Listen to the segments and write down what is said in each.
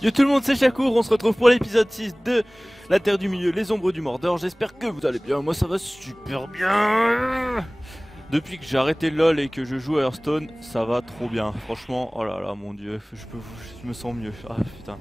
Yo tout le monde, c'est Chakour, on se retrouve pour l'épisode 6 de La Terre du Milieu, les Ombres du Mordor. J'espère que vous allez bien, moi ça va super bien Depuis que j'ai arrêté LoL et que je joue à Hearthstone, ça va trop bien. Franchement, oh là là, mon dieu, je, me sens mieux. Ah putain.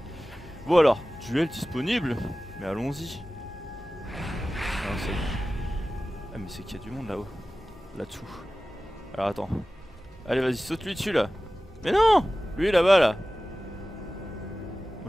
Bon alors, duel disponible, mais allons-y. Ah, ah mais c'est qu'il y a du monde là-haut, là-dessous. Alors attends. Allez vas-y, saute-lui dessus là. Mais non Lui là-bas là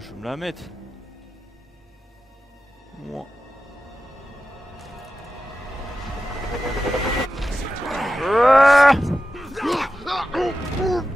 je me la mettre. Moi.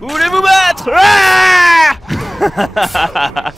Vous voulez vous battre? Ah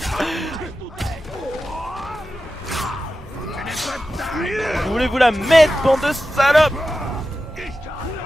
Vous voulez vous la mettre, bande de salopes?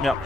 Merde.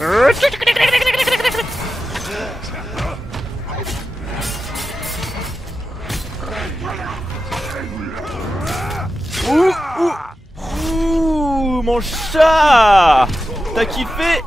Ouh, ouh, ouh, mon chat. T'as kiffé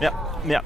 Merde, merde.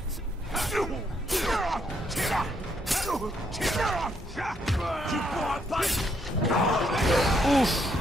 Ouf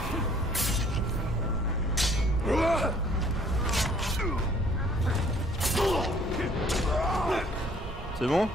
C'est bon.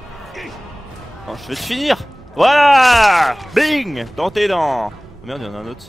Non, je vais te finir. Voilà. Bing. Dans tes dents. Oh Merde, il y en a un autre.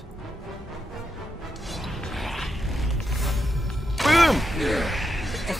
Boum.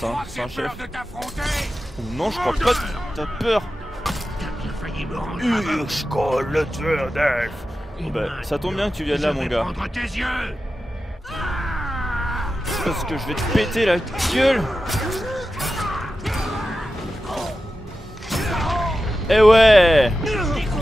Oh, C'est un, chef. Oh, non, je crois pas que t'as peur. Urshko, le tueur d'elfes. Oh, bah, ça tombe bien que tu viennes là, mon gars. Parce que je vais te péter la gueule Eh ouais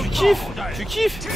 Tu kiffes Tu kiffes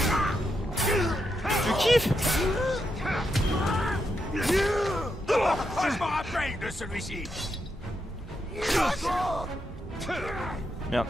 Tu kiffes Merde.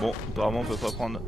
Bon, apparemment on peut pas prendre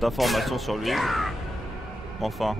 d'informations sur lui. Enfin,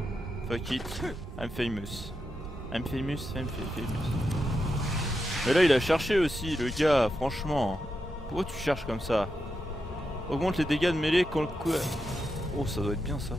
fuck it, I'm famous. I'm famous, I'm famous. Mais là il a cherché aussi le gars, franchement. Pourquoi tu cherches comme ça Augmente les dégâts de mêlée quand le coup... Oh ça doit être bien ça.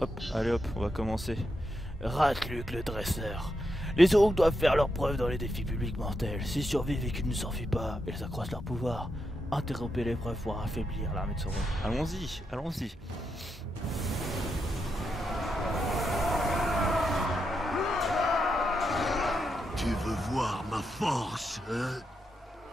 Hop, allez hop, on va commencer. Ratluc le dresseur. Les orques doivent faire leur preuve dans les défis publics mortels. S'ils survivent et qu'ils ne s'enfuient pas, ils accroissent leur pouvoir. Interrompez l'épreuve pour affaiblir l'armée de Sauron. Allons-y, allons-y. Tu veux voir ma force, hein?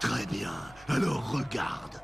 Très bien, alors regarde.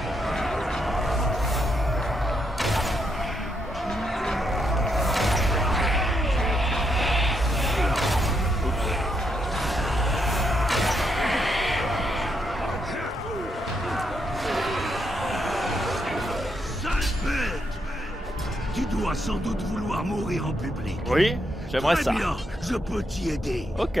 sans doute vouloir mourir en public. Oui, j'aimerais ça. Bien, je peux t'y aider. Ok.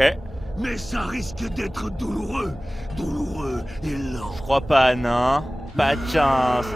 Mais ça risque d'être douloureux. Douloureux et lent. Je crois pas, non. Pas de chance.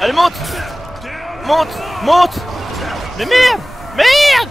Allez, monte Monte Monte Mais merde Merde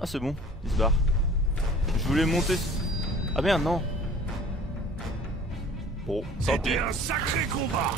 Ah c'est bon, il se barre. Je voulais monter... Ah merde, non. Bon, C'était un sacré combat.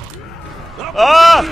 Ah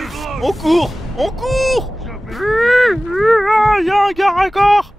On court On court Il y a un gars encore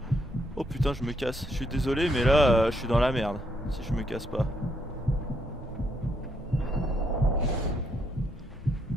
Oh putain, je me casse. Je suis désolé, mais là, euh, je suis dans la merde. Si je me casse pas.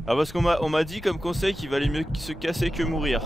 Ah parce qu'on m'a dit comme conseil qu'il valait mieux se casser que mourir.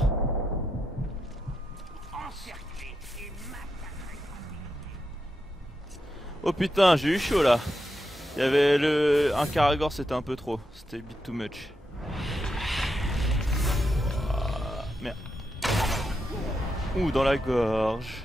Oh putain, j'ai eu chaud là. Il y avait le... Un Karagor, c'était un peu trop. C'était bit too much. merde. Ouh, dans la gorge.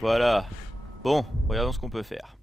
Voilà. Bon, regardons ce qu'on peut faire.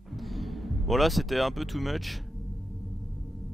Bon là c'était un peu too much.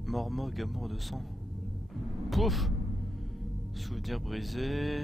Mormog, amour de sang. Pouf Souvenir brisé.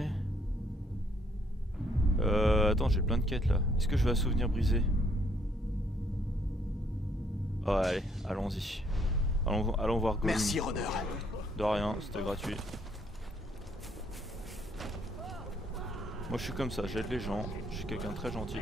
Euh, attends, j'ai plein de quêtes là. Est-ce que je vais à souvenir brisé? Oh, allez, allons-y. Allons, allons voir Gollum. Merci, Runner. De rien, c'était gratuit. Moi je suis comme ça, j'aide les gens, je suis quelqu'un de très gentil.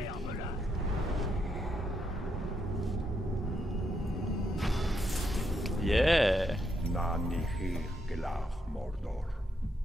Yeah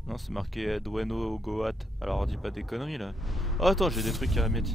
Non c'est marqué Dueno Goat, alors dis pas des conneries là. Oh attends j'ai des trucs à mettre.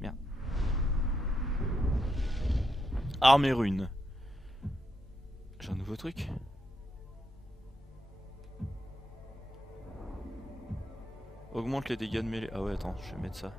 Merde. Arme et rune. J'ai un nouveau truc Augmente les dégâts de mêlée. Ah ouais, attends, je vais mettre ça.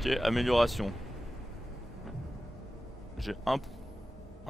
Ok, amélioration. J'ai un,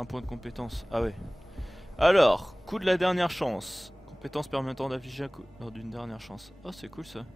point de compétence. Ah ouais. Alors, coup de la dernière chance. Compétence permettant d'afficher un coup lors d'une dernière chance. Oh, c'est cool ça.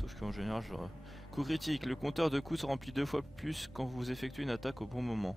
Sauf qu'en général, genre... Coup critique. Le compteur de coups se remplit deux fois plus quand vous effectuez une attaque au bon moment.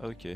Ah, ok.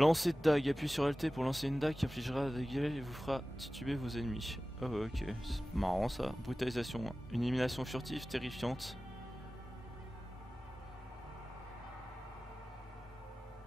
Lancer de dague, appuie sur LT pour lancer une dague qui infligera des dégâts et vous fera tituber vos ennemis. Oh ok, c'est marrant ça. Brutalisation, une élimination furtive terrifiante.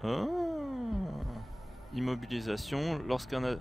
Ah. Immobilisation, lorsqu'un... A...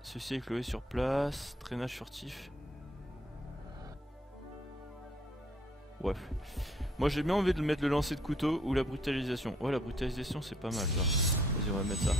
Ceci est cloué sur place, traînage furtif. Ouais. Moi j'ai bien envie de mettre le lancer de couteau ou la brutalisation. Ouais la brutalisation c'est pas mal ça. Vas-y on va mettre ça.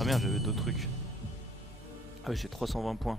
Ah merde j'avais d'autres trucs. Ah oui j'ai 320 points.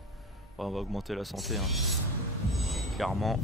on va augmenter la santé. Hein. Clairement,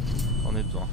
on est besoin.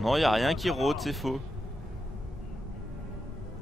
Non, y a rien qui rôde, c'est faux.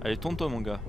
Allez, tourne-toi, mon gars.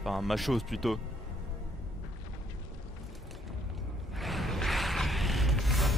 Enfin, ma chose plutôt.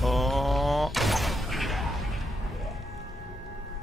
Oh.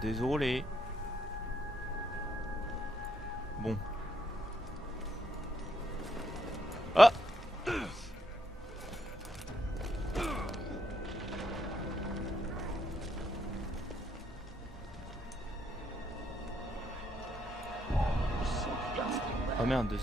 Désolé.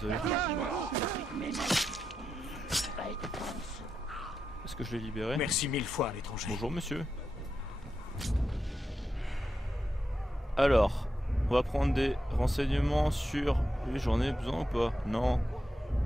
Désolé. Est-ce que je l'ai libéré Merci mille fois à l'étranger. Bonjour monsieur. Alors, on va prendre des renseignements sur... Oui, j'en ai besoin ou pas? Non.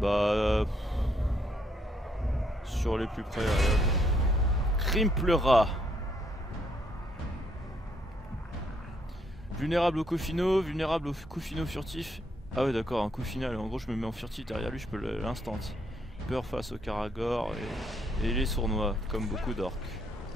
Bah... Sur les plus près... Euh... Crime pleura. Vulnérable au coup vulnérable au coup furtif ah ouais d'accord, un coup final, en gros je me mets en furtif derrière lui, je peux l'instant. Peur face au Karagor et, les sournois, comme beaucoup d'orques,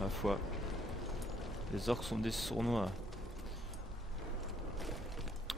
ma foi. Les orques sont des sournois.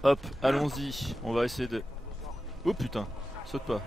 Hop, allons-y, on va essayer de... Oh putain, saute pas.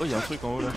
Oh, il y a un truc en haut là.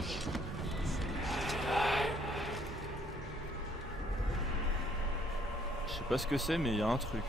Je sais pas ce que c'est, mais il y a un truc.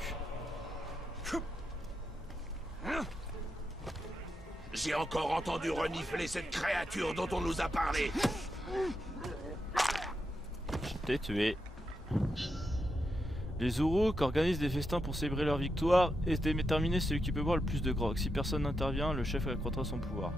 J'ai encore entendu renifler cette créature dont on nous a parlé. Je t'ai tué. Les Uruk organisent des festins pour célébrer leur victoire et déterminer celui qui peut boire le plus de grog. Si personne n'intervient, le chef accroîtra son pouvoir.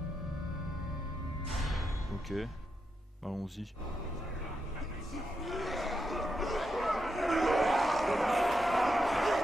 Ok. Allons-y.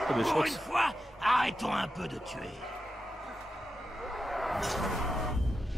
Ah, Pour une fois, arrêtons un peu de tuer.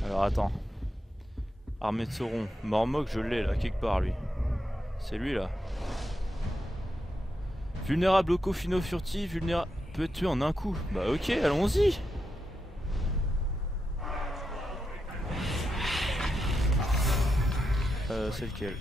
Alors attends. Armée de Sauron. Mormok, je l'ai là, quelque part lui. C'est lui là. Vulnérable au cofino furtif, vulnérable. Peut tué en un coup. Bah ok, allons-y. Euh, c'est lequel?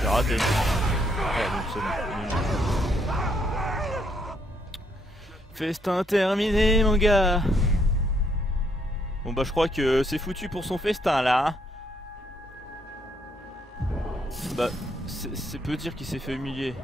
J'ai raté. Festin terminé, mon gars. Bon bah je crois que c'est foutu pour son festin là. Bah c'est c'est peu dire qu'il s'est fait humilier.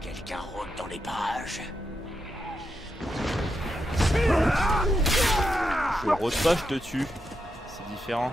Quelqu'un rôde dans les parages. Je rôde pas, je te tue. C'est différent.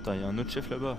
Putain, il y a un autre chef là-bas.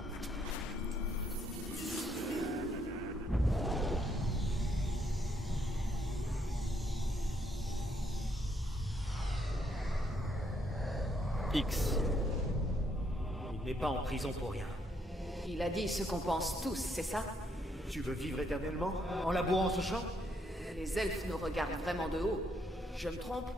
X. Il n'est pas en prison pour rien. Il a dit ce qu'on pense tous, c'est ça? Tu veux vivre éternellement? En labourant ce champ Les elfes nous regardent vraiment de haut. Je me trompe?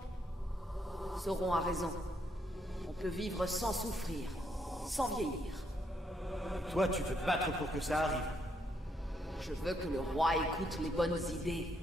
Sauron a raison. On peut vivre sans souffrir, sans vieillir. Toi, tu veux te battre pour que ça arrive. Je veux que le roi écoute les bonnes idées.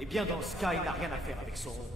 Eh bien, dans ce cas, il n'a rien à faire avec son rôle.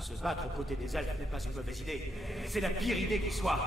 Se battre aux côtés des elfes n'est pas une mauvaise idée. C'est la pire idée qui soit.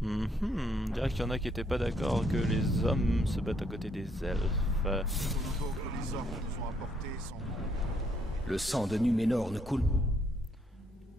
Mhm, on dirait qu'il y en a qui étaient pas d'accord que les hommes se battent à côté des elfes. Le sang de Numénor ne coule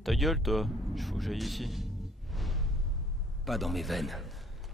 ta gueule toi, il faut que j'aille ici. Pas dans mes veines.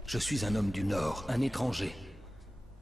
Je suis un homme du Nord, un étranger.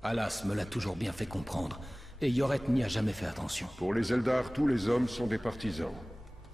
Alas me l'a toujours bien fait comprendre, et Yoret n'y a jamais fait attention. Pour les Eldar, tous les hommes sont des partisans.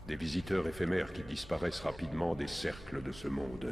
Des visiteurs éphémères qui disparaissent rapidement des cercles de ce monde.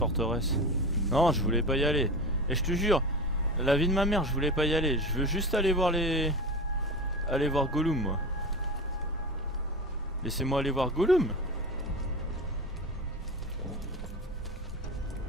Forteresse. Non, je voulais pas y aller. Et je te jure, la vie de ma mère, je voulais pas y aller. Je veux juste aller voir les. Aller voir Gollum, moi. Laissez-moi aller voir Gollum.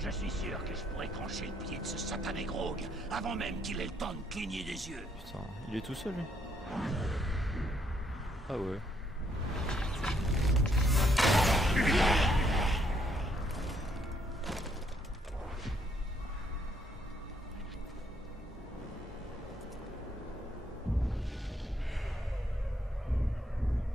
Je suis sûr que je pourrais trancher le pied de ce satané Grog avant même qu'il ait le temps de cligner des yeux. Putain, il est tout seul, lui. Ah ouais.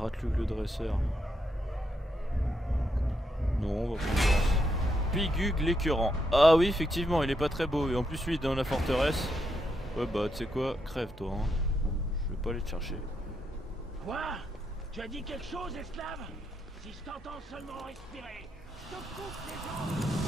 Rate-le le dresseur. Non, on va voir. Pigug l'écœurant. Ah oui, effectivement, il est pas très beau. Et en plus, lui, il est dans la forteresse. Ouais, bah, tu sais quoi? Crève, toi. Hein. Je vais pas aller te chercher. Quoi? Tu as dit quelque chose, esclave? Si je t'entends seulement respirer, je te coupe les jambes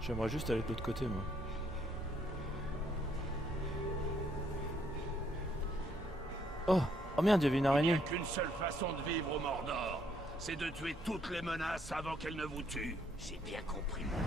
J'aimerais juste aller de l'autre côté, moi. Oh Oh merde, il y avait une Il n'y araignée. a qu'une seule façon de vivre au Mordor. C'est de tuer toutes les menaces avant qu'elles ne vous tuent. J'ai bien compris, moi.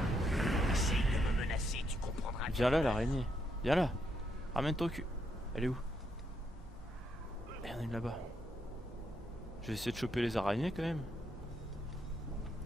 Essaye de me menacer, tu comprendras. Viens là, l'araignée. Viens là. Ramène ton cul. Elle est où? Merde, elle est là-bas. Je vais essayer de choper les araignées quand même.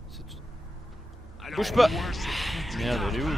C'est tout- Bouge pas. Merde, elle est où?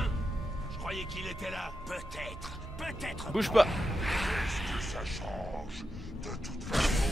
Croyais qu'il était là. Peut-être. Peut-être. Bouge pas Qu'est-ce que ça change De toute façon,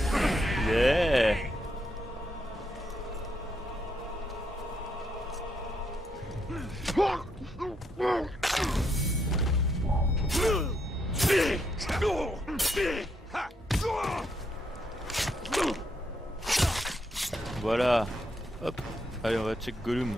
Yeah Voilà Hop Allez, on va check Gollum.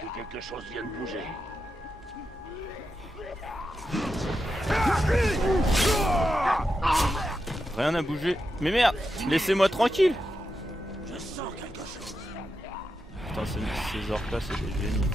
Que quelque chose vient de bouger. Rien n'a bougé. Mais merde Laissez-moi tranquille Je sens quelque chose. Putain, ces, ces orques là, c'est des génies.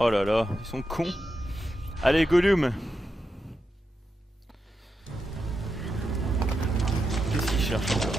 Oh là là, ils sont cons. Allez, Gollum Qu'est-ce qu'il cherche encore?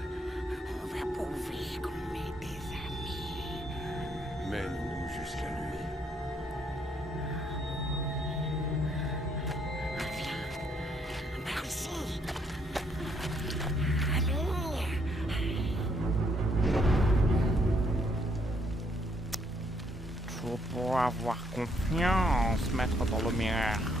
Avoir confiance, maître dans le miroir.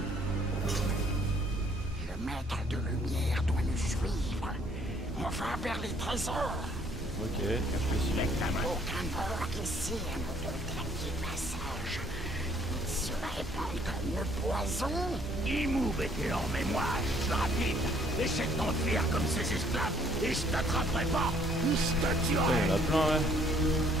Essaie de t'enfuir comme ces esclaves, et je t'attraperai pas, ou je te tuerai.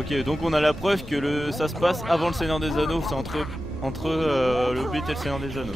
Ok, donc on a la preuve que le ça se passe avant le Seigneur des Anneaux, c'est entre entre euh, le Hobbit et le Seigneur des Anneaux.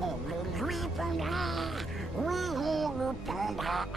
on lui prendra. Oui, on le prendra.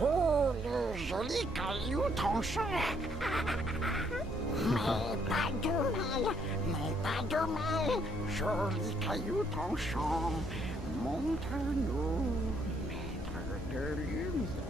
Oh, le joli caillou tranchant. Mais pas de mal, mais pas de mal. Joli caillou tranchant. Montre-nous, maître de lumière.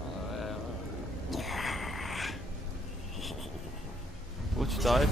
Oh, tu t'arrêtes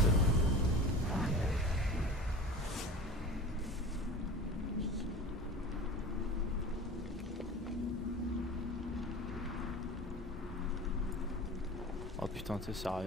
Oh putain, t'es sérieux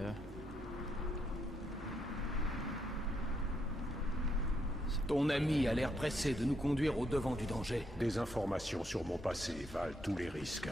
Ton ami a l'air pressé de nous conduire au devant du danger. Des informations sur mon passé valent tous les risques.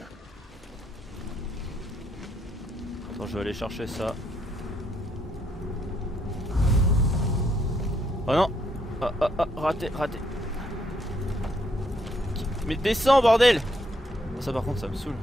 Attends, je vais aller chercher ça. Oh non Ah ah ah, raté, raté. Mais descends, bordel Oh, Ça par contre, ça me saoule.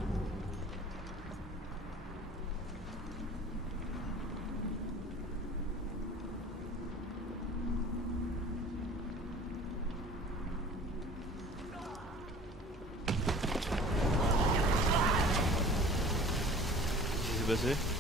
Qu'est-ce qui s'est passé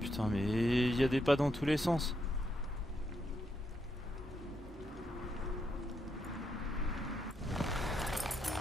Putain mais il y a des pas dans tous les sens.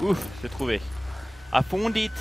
Ouf, j'ai trouvé. À fondite.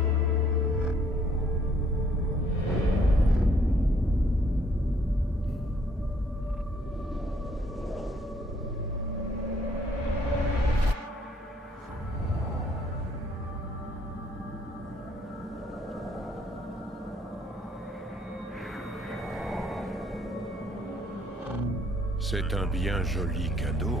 C'est un bien joli cadeau.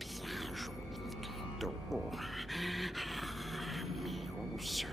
Bien joli cadeau. Mais où se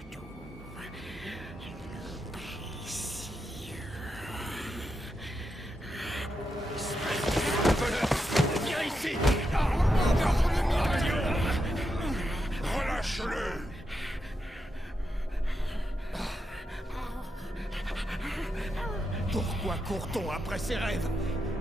ces rêves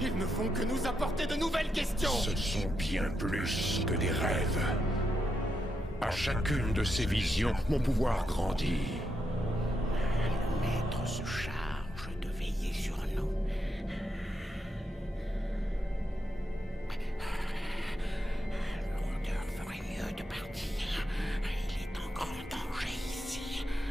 Ils ne font que nous apporter de nouvelles questions Ce sont bien plus que des rêves. À chacune de ces visions, mon pouvoir grandit.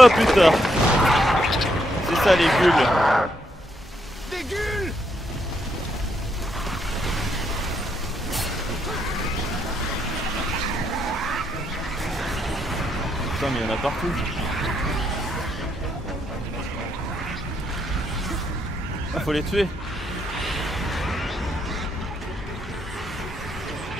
Oh putain. C'est ça les bulles Des gueules! Putain mais il y en a partout. Ah faut les tuer.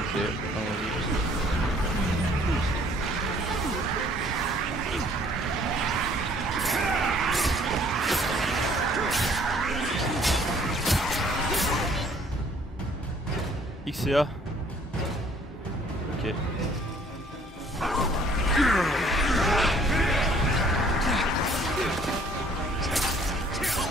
Ok, X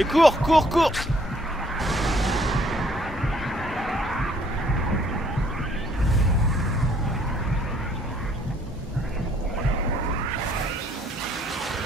Allez cours, cours, cours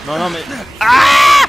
Non, non, mais... Ah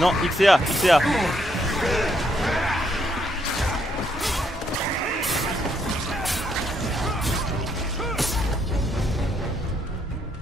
Non, XA, XA.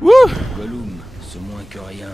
Wouh Gollum, ce moins que rien,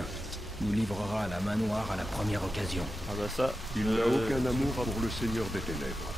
nous livrera à la manoir à la première occasion. Ah bah ça, Il euh, n'a aucun amour pour le Seigneur des Ténèbres.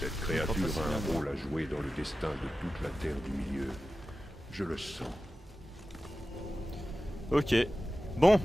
Cette créature a un rôle à jouer dans le destin de toute la Terre du Milieu. Je le sens. Ok. Bon.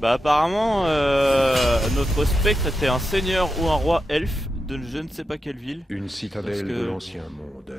Bah apparemment, euh, notre spectre était un seigneur ou un roi elfe de je ne sais pas quelle ville. Une citadelle que- de l'ancien monde.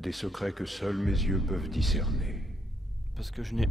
Des secrets que seuls mes yeux peuvent discerner. Parce que je n'ai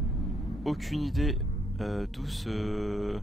aucune idée euh, d'où ce...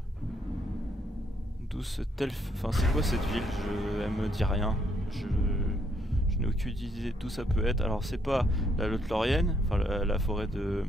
D'où cet elfe... Enfin c'est quoi cette ville? Je... Elle me dit rien. Je, je n'ai aucune idée d'où ça peut être. Alors c'est pas la Lothlorienne, enfin la, forêt de...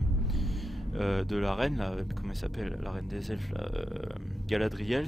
euh, de la reine, comment elle s'appelle? La reine des elfes, euh, Galadriel.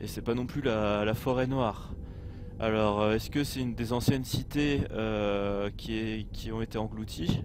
Et c'est pas non plus la, la forêt noire. Alors euh, est-ce que c'est une des anciennes cités qui, est, qui ont été englouties?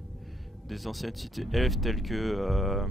Des anciennes cités elfes telles que. Euh,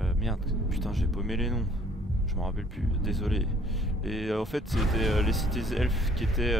euh, merde, putain, j'ai paumé les noms. Je m'en rappelle plus, désolé. Et euh, en fait, c'était les cités elfes qui étaient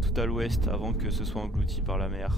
tout à l'ouest avant que ce soit englouti par la mer.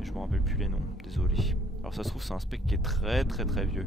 Et je m'en rappelle plus les noms, désolé. Alors, ça se trouve, c'est un spec qui est très très très vieux.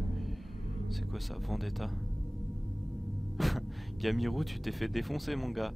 C'est quoi ça Vendetta? Gamirou, tu t'es fait défoncer, mon gars.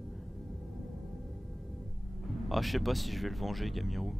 Ah, je sais pas si je vais le venger, Gamirou.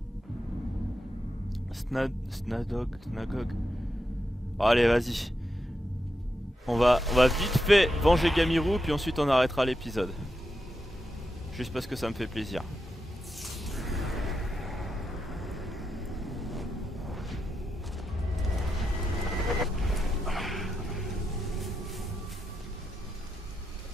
Snad... Snadog... Snagog... Allez, vas-y. On va, on va vite fait venger Gamirou, puis ensuite on arrêtera l'épisode. Juste parce que ça me fait plaisir.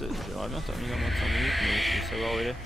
J'aimerais bien terminer en moins de 5 minutes, mais je veux savoir où elle est.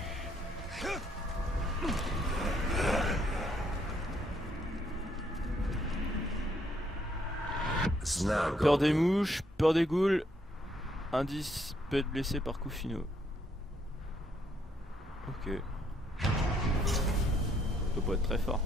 Peur des mouches, peur des ghouls. Indice peut être blessé par coup finaux. Ok. Ça doit pas être très fort.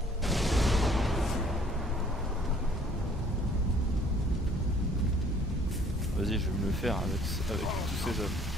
Vas-y, je vais me le faire avec tous ces hommes.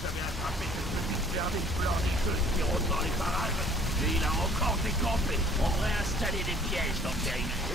Que j'avais attrapé ce petit vernis pleurniqueux qui rôde dans les parages. Et il a encore décampé. On devrait installer des pièges dans le périmètre.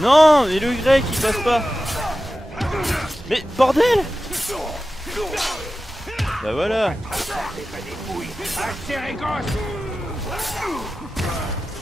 Non, et le grec il passe pas. Mais bordel Bah voilà.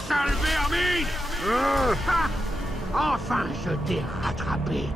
Sale vermine Enfin, je t'ai rattrapé.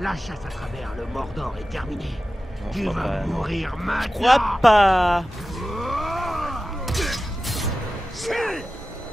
La chasse à travers le Mordor est terminée. Non, tu vas pas, non. mourir maintenant. Je crois pas.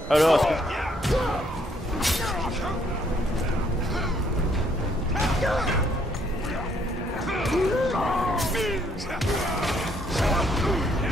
Alors, est-ce que-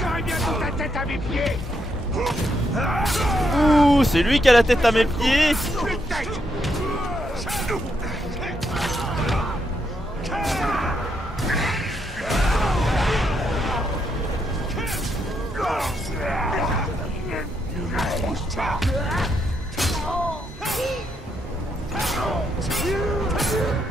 J'aurais bien mis ta tête à mes pieds c'est lui qui a la tête à mes pieds.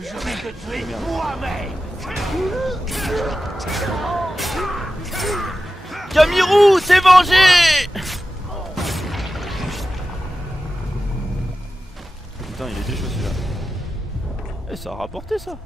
Je vais te tuer moi-même Camirou, t'es vengé Putain, il était chaud celui-là. Eh, ça a rapporté ça.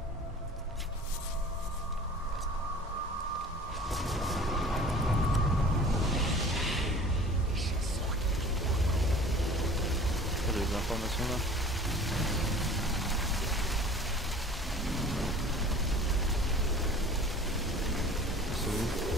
Les informations là. C'est où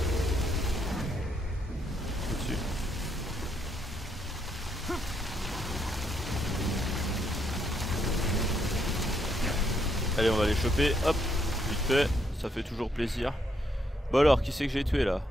Au-dessus. On va les choper. Hop, vite fait. Ça fait toujours plaisir. Bon alors, qui c'est que j'ai tué là?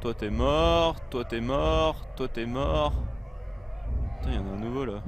Toi t'es mort, toi t'es mort, toi t'es mort. Putain, il y en a un nouveau là.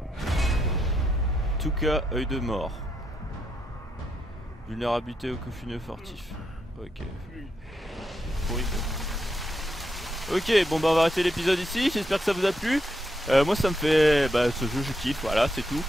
Tuka, œil de mort. Vulnérabilité au funeux fortif. Ok. Ok, bon bah on va arrêter l'épisode ici, j'espère que ça vous a plu. Euh, moi ça me fait... Bah ce jeu je kiffe, voilà c'est tout.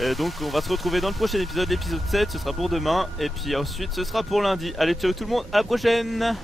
Euh, donc on va se retrouver dans le prochain épisode, l'épisode 7, ce sera pour demain. Et puis ensuite ce sera pour lundi. Allez ciao tout le monde, à la prochaine